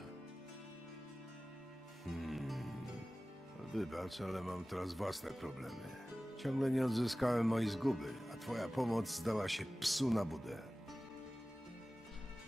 Wybacz, ale mam teraz własne problemy. Ciągle nie odzyskałem mojej zguby, a twoja pomoc zdała się psu na budę.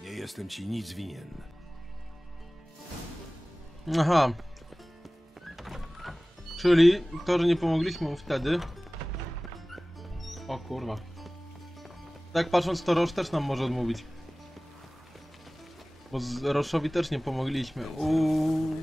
Nie jestem ci nic winien. Aha. Czyli to, że nie pomogliśmy mu wtedy. O kurwa. Tak patrząc, to Roż też nam może odmówić. Bo z Roszowi też nie pomogliśmy. Uuu.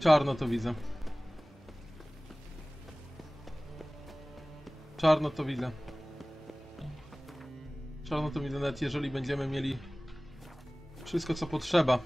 Czarno to widzę. Czarno to widzę. Czarno to widzę nawet jeżeli będziemy mieli wszystko co potrzeba.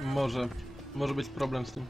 Może, może być problem z tym.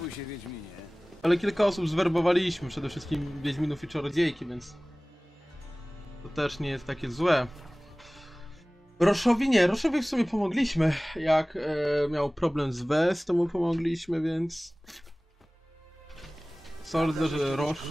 Zachowuj się, Wiedźminie. Ale kilka osób zwerbowaliśmy, przede wszystkim Wiedźminów i Czarodziejki, więc to też nie jest takie złe. Roszowi nie, Roszowi w sumie pomogliśmy. Jak e, miał problem z Wes, to mu pomogliśmy, więc... Sądzę, że Rosz...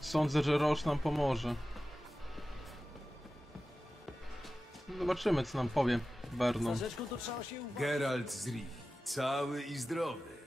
Sądzę, że Rosz nam pomoże. Zobaczymy, co nam powie Vernon. Geralt z Rivi. Cały i zdrowy.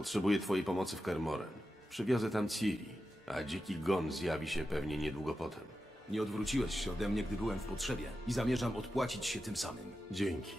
Potrzebuję twojej pomocy w Kermoren. Przywiozę tam Ciri, a dziki gon zjawi się pewnie niedługo potem. Nie odwróciłeś się ode mnie, gdy byłem w potrzebie i zamierzam odpłacić się tym samym. Dzięki.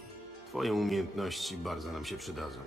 Twoje umiejętności bardzo nam się przydadzą.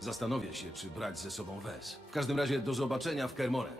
Zastanowię się, czy brać ze sobą Wes. W każdym razie do zobaczenia w Kermoren.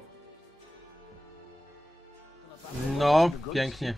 No, pięknie.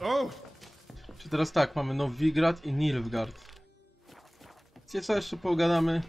O! Czy teraz tak, mamy Nowigrad i Nilfgaard. Wiecie co, jeszcze pogadamy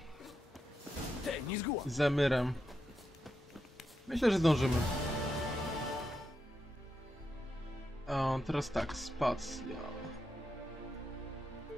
z Emyrem. Myślę, że zdążymy. A teraz tak, spacja.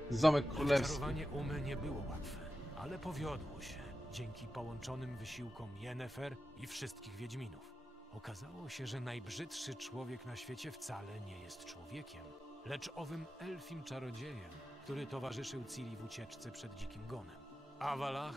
Zamek Królewski. Odczarowanie Umy nie było łatwe, ale powiodło się dzięki połączonym wysiłkom Yennefer i wszystkich Wiedźminów. Okazało się, że najbrzydszy człowiek na świecie wcale nie jest człowiekiem, lecz owym elfim czarodziejem, który towarzyszył Ciri w ucieczce przed dzikim gonem. Awalach,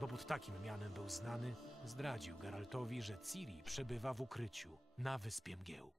bo pod takim mianem był znany, zdradził Geraltowi, że Ciri przebywa w ukryciu na wyspie mgieł.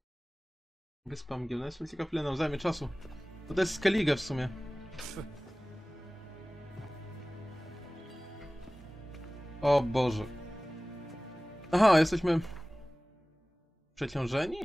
Wyspa Mgielna. Jestem ciekaw, ile nam zajmie czasu. Bo to jest Skellige w sumie. O Boże. Aha, jesteśmy... Przeciążeni?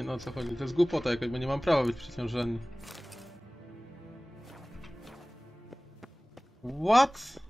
No no o co chodzi? To jest głupota jakaś, bo nie mam prawa być przeciążeni. What?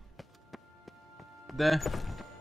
The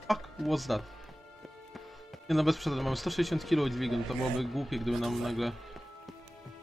fuck was that? Nie no bez przesady, mamy 160 kg dźwigiem, to byłoby głupie, gdyby nam nagle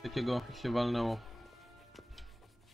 takiego się walnęło.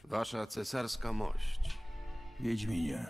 Wasza cesarska mość. Wiedźminie,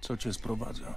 co cię sprowadza?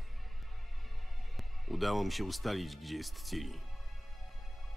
Udało mi się ustalić, gdzie jest Ciri.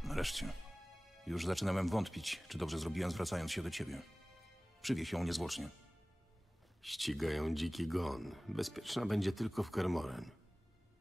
Nareszcie. Już zaczynałem wątpić, czy dobrze zrobiłem zwracając się do ciebie. Przywieź ją niezwłocznie. Ścigają dziki gon. Bezpieczna będzie tylko w Kermoren.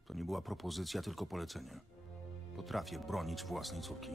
To nie była propozycja, tylko polecenie. Potrafię bronić własnej córki.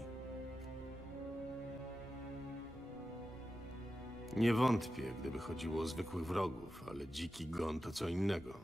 Nie wątpię, gdyby chodziło o zwykłych wrogów, ale dziki gon to co innego.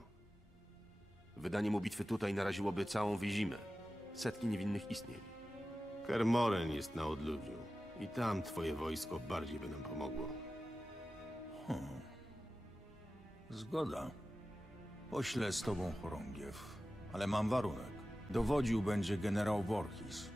Wydanie mu bitwy tutaj naraziłoby całą Wizimę. Setki niewinnych istnień. Kermoren jest na odludziu. I tam twoje wojsko bardziej by nam pomogło. Hmm. Zgoda. Poślę z tobą chorągiew, ale mam warunek. Dowodził będzie generał Voorhis,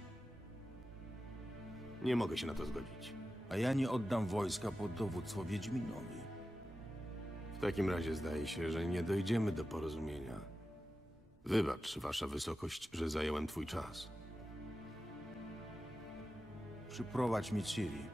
Nie mogę się na to zgodzić. a ja nie oddam wojska pod dowództwo Wiedźminowi. W takim razie zdaje się, że nie dojdziemy do porozumienia. Wybacz, wasza wysokość, że zająłem twój czas. Przyprowadź mi Ciri.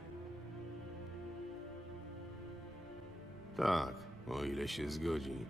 Tak, o ile się zgodzi.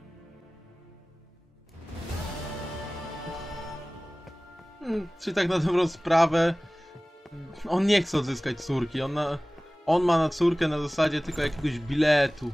Hmm, Czyli tak na dobrą sprawę, on nie chce odzyskać córki, on, na, on ma na córkę na zasadzie tylko jakiegoś biletu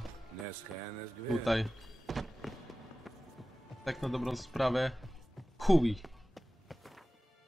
tutaj. Tak na dobrą sprawę, chuj.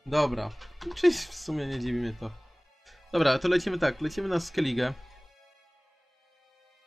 Dobra, czyli w sumie nie dziwi mnie to. Dobra, to lecimy tak, lecimy na Skellige.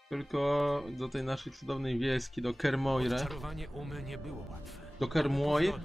Tylko do tej naszej cudownej wieski, do Kermoire. Odczarowanie umy nie było łatwe. Do Kermoire.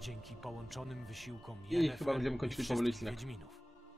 Dzięki połączonym wysiłkom I chyba będziemy kończyli powoli odcinek.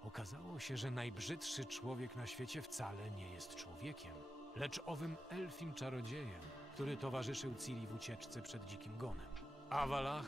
Okazało się, że najbrzydszy człowiek na świecie wcale nie jest człowiekiem, lecz owym elfim czarodziejem, który towarzyszył Ciri w ucieczce przed dzikim gonem. Awalach,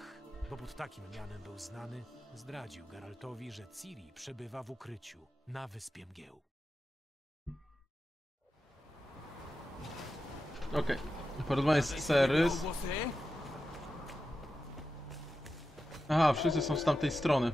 bo pod takim mianem był znany, zdradził Geraltowi, że Ciri przebywa w ukryciu na wyspie Mgieł. Okej, porozmawiaj z Cerys. Aha, wszyscy są z tamtej strony.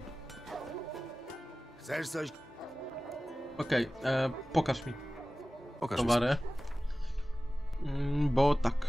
Chcesz coś? Okej, e, pokaż mi Pokaż mi towary. Mm, bo tak.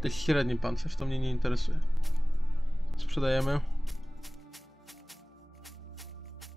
To jest średni pancerz, to mnie nie interesuje. Sprzedajemy.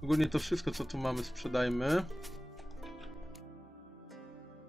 Ogólnie to wszystko, co tu mamy, sprzedajmy.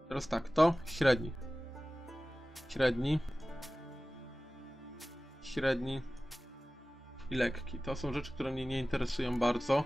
Teraz tak, to średni. Średni. Średni. I lekki. To są rzeczy, które mnie nie interesują bardzo.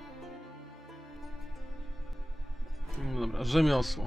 Mm, Dobra, rzemiosło.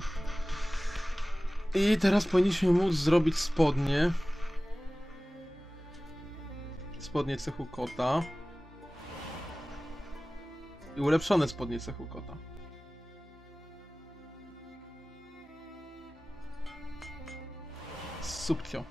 I teraz powinniśmy móc zrobić spodnie. Spodnie cechu kota. I ulepszone spodnie cechu kota. Subcio.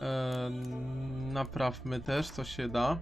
Eee, naprawmy też, co się da.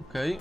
Okej.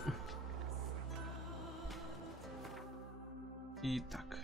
I tak.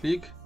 Klik.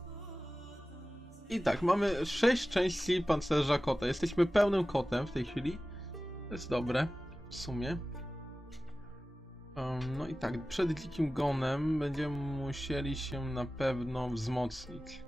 I tak, mamy 6 części pancerza kota. Jesteśmy pełnym kotem w tej chwili. To jest dobre, w sumie. Em, no i tak, przed dzikim gonem będziemy musieli się na pewno wzmocnić.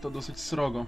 To dosyć srogo.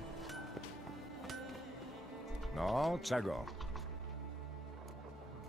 No, czego?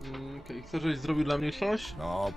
Mm, Okej, chcesz, żebyś zrobił dla mnie coś? No,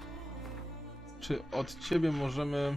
Czy od ciebie możemy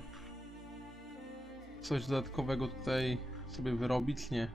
coś dodatkowego tutaj sobie wyrobić? Nie.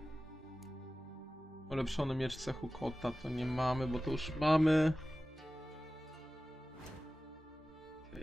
Ulepszony miecz cechu kota to nie mamy, bo to już mamy.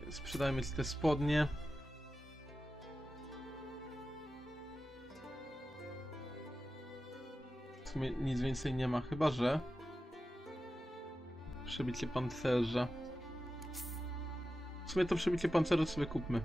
Sprzedajmy ci te spodnie. W sumie nic więcej nie ma, chyba że... Przebicie pancerza. W sumie to przebicie pancerza sobie kupmy.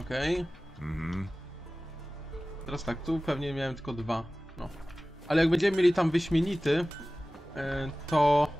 Okej. mhm. Teraz tak, tu pewnie miałem tylko dwa. No. Ale jak będziemy mieli tam wyśmienity, e, to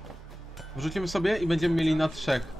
wrzucimy sobie i będziemy mieli na trzech.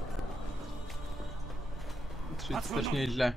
Czyli to też nieźle.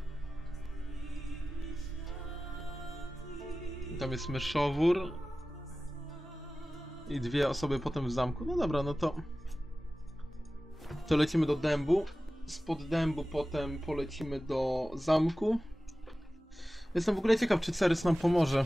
Tam jest myszowór. I dwie osoby potem w zamku. No dobra, no to... To lecimy do dębu. Spod dębu potem polecimy do zamku. Jestem w ogóle ciekaw, czy Cerys nam pomoże.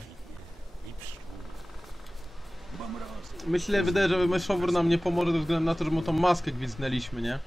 Myślę, wydaje, że myszowór nam nie pomoże ze względu na to, że mu tą maskę gwizdnęliśmy, nie?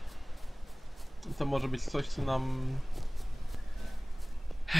To może być coś, co nam...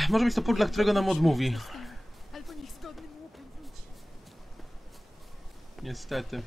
Może być to powód, dla którego nam odmówi. Niestety.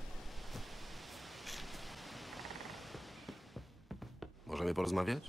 Możemy porozmawiać?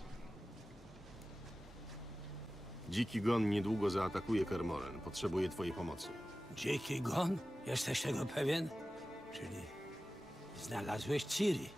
Dziki Gon niedługo zaatakuje Kermoren. Potrzebuje twojej pomocy. Dziki gon? Jesteś tego pewien? Czyli znalazłeś Ciri.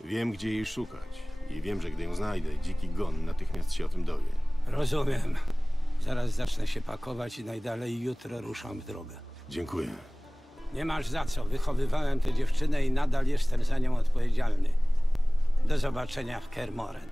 Wiem, gdzie jej szukać. I wiem, że gdy ją znajdę, Dziki Gon natychmiast się o tym dowie. Rozumiem. Zaraz zacznę się pakować i najdalej jutro ruszam w drogę. Dziękuję. Nie masz za co. Wychowywałem tę dziewczynę i nadal jestem za nią odpowiedzialny. Do zobaczenia w Kermoren.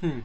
Hmm.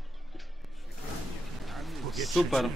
Super.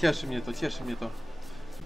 Cieszy mnie to, cieszy mnie to.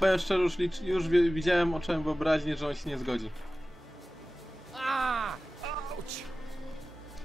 Powiem szczerze, już, już wi- widziałem oczem wyobraźnię, że on się nie zgodzi.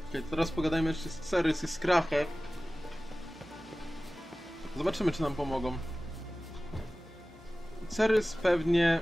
Okay, teraz pogadajmy jeszcze z Cerys i z Krachem. Zobaczymy, czy nam pomogą. Cerys pewnie...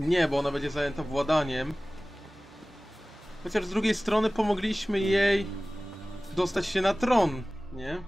Nie, bo ona będzie zajęta władaniem. Chociaż z drugiej strony pomogliśmy jej dostać się na tron, nie?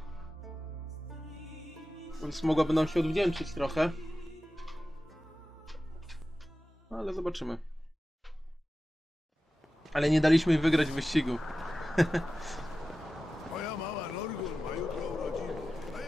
Więc mogłaby nam się odwdzięczyć trochę. No, Ale zobaczymy. Ale nie daliśmy jej wygrać wyścigu.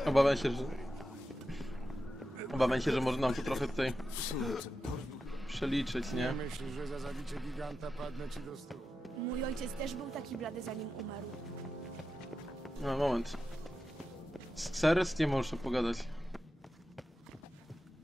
Obawiam się, że... Obawiam się, że może nam to trochę tutaj przeliczyć, nie? Myślisz, że za zabicie giganta padnę ci do stół? Mój ojciec też był taki blady zanim umarł. No, moment. Z Ceres nie muszę pogadać.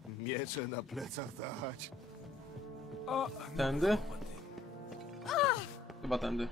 Miecze na plecach dać. Tędy? Chyba tędy.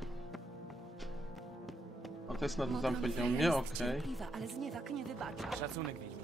O, to jest na tym poziomie, okej. Piwa, ale zniewak nie wybacza. Szacunek, Wiedźmin.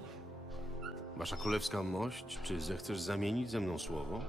Wasza królewska mość, czy zechcesz zamienić ze mną słowo?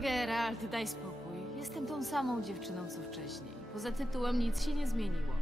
Geralt, daj spokój. Jestem tą samą dziewczyną co wcześniej. Poza tytułem nic się nie zmieniło.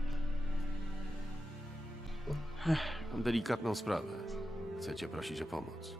Mam delikatną sprawę. Chcę cię prosić o pomoc.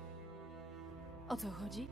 O co chodzi?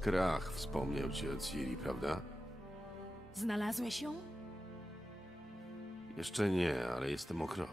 Krach wspomniał ci o Ciri, prawda? Znalazłeś ją? Jeszcze nie, ale jestem o krok.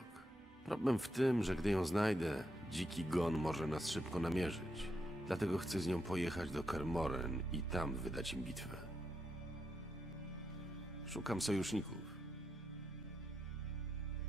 Problem w tym, że gdy ją znajdę, dziki gon może nas szybko namierzyć. Dlatego chcę z nią pojechać do Kermoren i tam wydać im bitwę. Szukam sojuszników.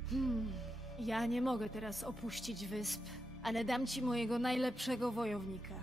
Hmm, ja nie mogę teraz opuścić wysp, ale dam ci mojego najlepszego wojownika.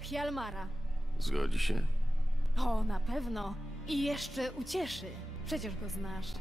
Hjalmara. Zgodzi się? O, na pewno. I jeszcze ucieszy. Przecież go znasz.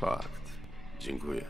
Fakt. Dziękuję.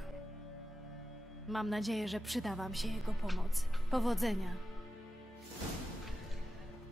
Mam nadzieję, że przyda wam się jego pomoc. Powodzenia.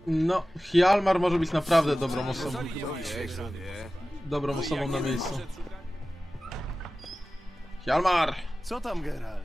No, Hjalmar może być naprawdę dobrą osobą. Dobrą osobą na miejscu. Hjalmar! Co tam, Geralt?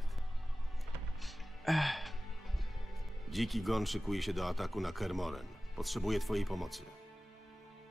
Dziki gon szykuje się do ataku na Kermoren. Potrzebuję twojej pomocy.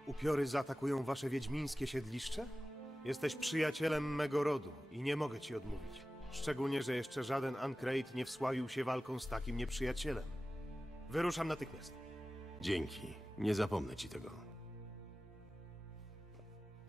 Upiory zaatakują wasze wiedźmińskie siedliszcze? Jesteś przyjacielem mego rodu i nie mogę ci odmówić. Szczególnie, że jeszcze żaden Ancrate nie wsławił się walką z takim nieprzyjacielem. Wyruszam natychmiast. Dzięki. Nie zapomnę ci tego.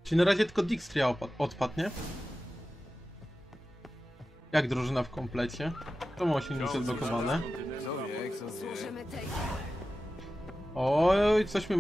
Czyli na razie tylko Dijkstria odpadł, nie? Jak drużyna w komplecie? To ma osiągnięcie odblokowane. Służymy tej. Oj, coś mi,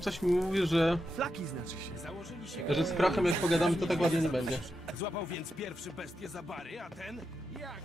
coś mi mówi, że... Flaki znaczy się. Założyli się... Że z Krachem jak pogadamy, to tak ładnie nie będzie. Złapał więc pierwszy bestię za bary, a ten... Jak?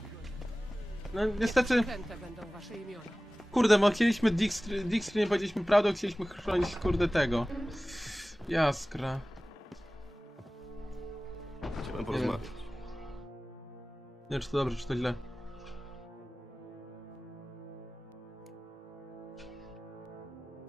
No niestety... Kurde, my chcieliśmy Dijkstry nie powiedzieliśmy prawdę, chcieliśmy chronić kurde tego. Jaskra. Chciałem Nie porozmawiać. Nie wiem, czy to dobrze, czy to źle.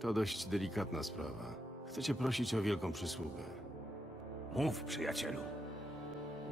To dość delikatna sprawa. Chcę cię prosić o wielką przysługę. Mów, przyjacielu.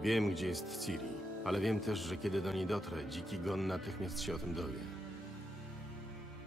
Wiem, gdzie jest Ciri, ale wiem też, że kiedy do niej dotrę, dziki gon natychmiast się o tym dowie.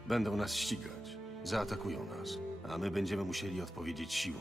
Będą nas ścigać, zaatakują nas, a my będziemy musieli odpowiedzieć siłą.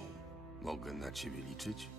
Mogę na ciebie liczyć?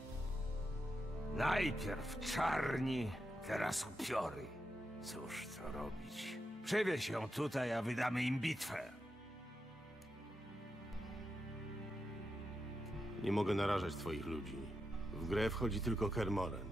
Najpierw czarni, teraz upiory. Cóż co robić? Przywieź ją tutaj, a wydamy im bitwę. Nie mogę narażać twoich ludzi. W grę wchodzi tylko Kermoren.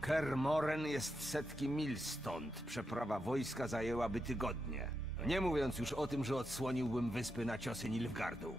Kermoren jest setki mil stąd. Przeprawa wojska zajęłaby tygodnie. Nie mówiąc już o tym, że odsłoniłbym wyspy na ciosy Nilfgardu.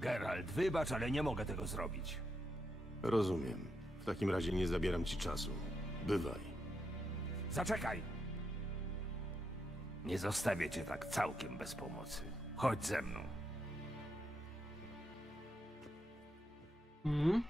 Geralt, wybacz, ale nie mogę tego zrobić. Rozumiem. W takim razie nie zabieram ci czasu. Bywaj. Zaczekaj! Nie zostawię cię tak całkiem bez pomocy. Chodź ze mną. Mhm.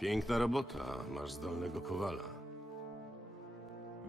Piękna robota. Masz zdolnego kowala.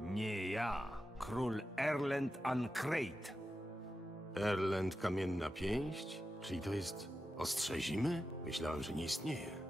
Nie ja, król Erlend Ancreit. Erlend Kamienna Pięść? Czyli to jest ostrze zimy? Myślałem, że nie istnieje.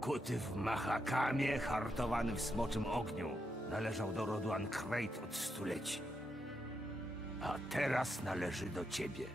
Kuty w Mahakamie, hartowany w smoczym ogniu. Należał do rodu Ancreit od stuleci. A teraz należy do ciebie.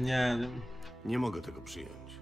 Nie. Nie mogę tego przyjąć.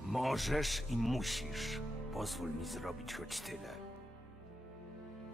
Możesz i musisz. Pozwól mi zrobić choć tyle.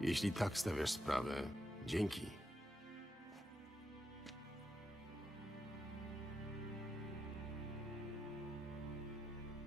Jeśli tak stawiasz sprawę, dzięki.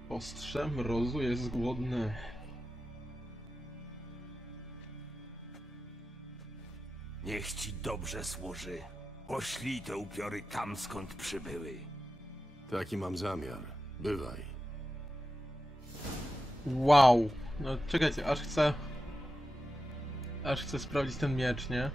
Ostrze mrozu jest głodny. Niech ci dobrze służy. Poślij te upiory tam, skąd przybyły. Taki mam zamiar. Bywaj. Wow. No czekajcie, aż chcę... Aż chcę sprawdzić ten miecz, nie?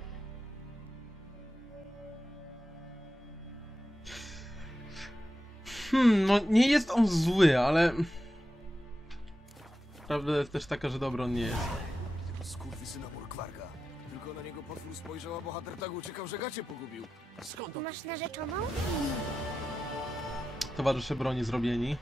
Hmm, no nie jest on zły, ale... Prawda jest też taka, że dobry on nie jest. Skurwysyna Morkwarga. Tylko na niego potwór spojrzał, a bohater tak uciekał, że gacie pogubił. Skąd on? Masz narzeczoną? Towarzysze broni zrobieni.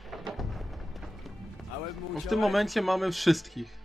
W tym momencie mamy wszystkich.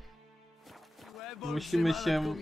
Musimy się...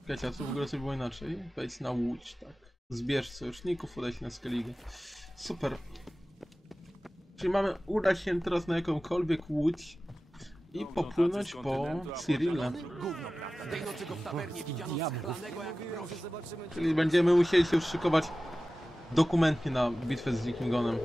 Czekajcie, a co w ogóle coś było inaczej? Wejdź na łódź, tak. Zbierz sojuszników, udaj się na Skellige. Super. Czyli mamy udać się teraz na jakąkolwiek łódź i popłynąć po Cyrilla. Czyli będziemy musieli się szykować dokumentnie na bitwę z Dzikim Gonem.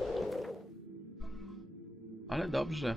Ale dobrze.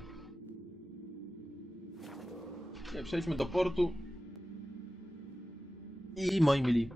Przejdźmy do portu. I moi mili,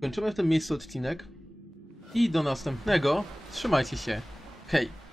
kończymy w tym miejscu odcinek. I do następnego. Trzymajcie się. Hej!